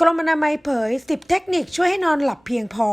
กรมอนามัยเผย 10 เทคนิคช่วยให้นอนหลับเพียงพอ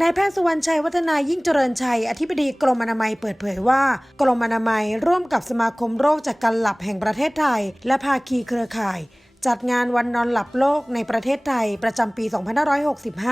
นายแพทย์สุวรรณชัยวัฒนายิ่งเจริญชัย อธิบดีกรมอนามัยเปิดเผยว่า กรมอนามัยร่วมกับสมาคมโรคจากการหลับแห่งประเทศไทย และภาคีเครือข่าย จัดงานวันนอนหลับโลกในประเทศไทยประจำปี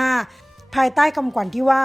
2565 ภายใต้คำขวัญที่ว่า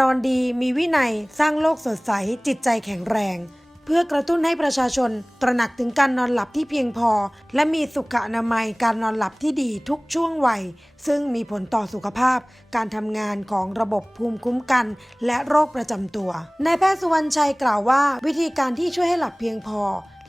นอนดีมีวินัยสร้างโลกสดใสจิตใจแข็งแรง เพื่อกระตุ้นให้ประชาชนตระหนักถึงการนอนหลับที่เพียงพอ และมีสุขอนามัยการนอนหลับที่ดีทุกช่วงวัย ซึ่งมีผลต่อสุขภาพ การทำงานของระบบภูมิคุ้มกัน และโรคประจำตัวนายแพทย์สุวรรณชัยกล่าวว่า วิธีการที่ช่วยให้หลับเพียงพอ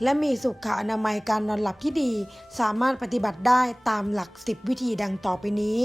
และมีสุขอนามัยการนอนหลับที่ดี สามารถปฏิบัติได้ตามหลัก 10 วิธีดังต่อไปนี้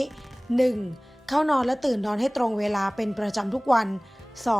1. เข้านอนและตื่นนอนให้ตรงเวลาเป็นประจำทุกวัน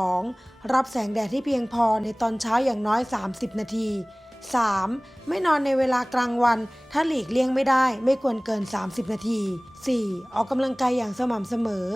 2. รับแสงแดดที่เพียงพอในตอนเช้าอย่างน้อย 30 นาที 3. ไม่นอนในเวลากลางวัน ถ้าหลีกเลี่ยงไม่ได้ไม่ควรเกิน 30 นาที 4. ออกกำลังกายอย่างสม่ำเสมอ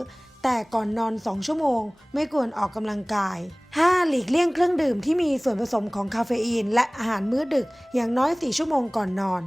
แต่ก่อนนอน 2 ชั่วโมง ไม่ควรออกกำลังกาย 5. หลีกเลี่ยงเครื่องดื่มที่มีส่วนผสมของคาเฟอีน และอาหารมื้อดึกอย่างน้อย 4 ชั่วโมงก่อนนอน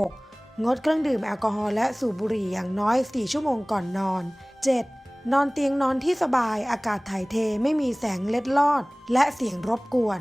6. งดเครื่องดื่มแอลกอฮอล์และสูบบุหรี่อย่างน้อย 4 ชั่วโมงก่อนนอน 7. นอนเตียงนอนที่สบายอากาศถ่ายเทไม่มีแสงเล็ดลอด และเสียงรบกวน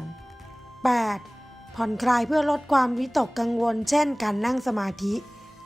8. ผ่อนคลายเพื่อลดความวิตกกังวล เช่นการนั่งสมาธิ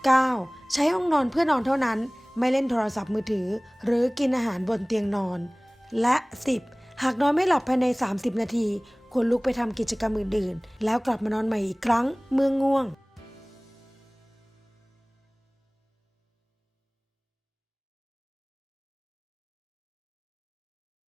9. ใช้ห้องนอนเพื่อนอนเท่านั้น ไม่เล่นโทรศัพท์มือถือ หรือกินอาหารบนเตียงนอน และ 10. หากนอนไม่หลับภายใน 30 นาที ควรลุกไปทำกิจกรรมอื่นๆ แล้วกลับมานอนใหม่อีกครั้งเมื่อง่วง